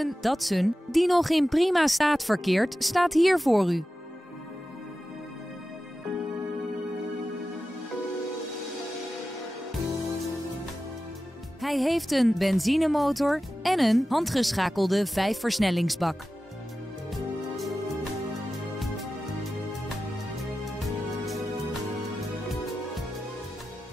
Een Datsun, die nog in prima staat verkeert, staat hier voor u. Hij heeft een benzinemotor en een handgeschakelde vijfversnellingsbak.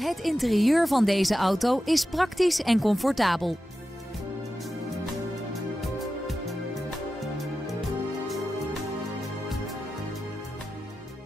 Het interieur van deze auto is praktisch en comfortabel.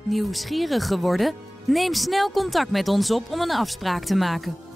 Nieuwsgierig geworden? Neem snel contact met ons op om een afspraak te maken.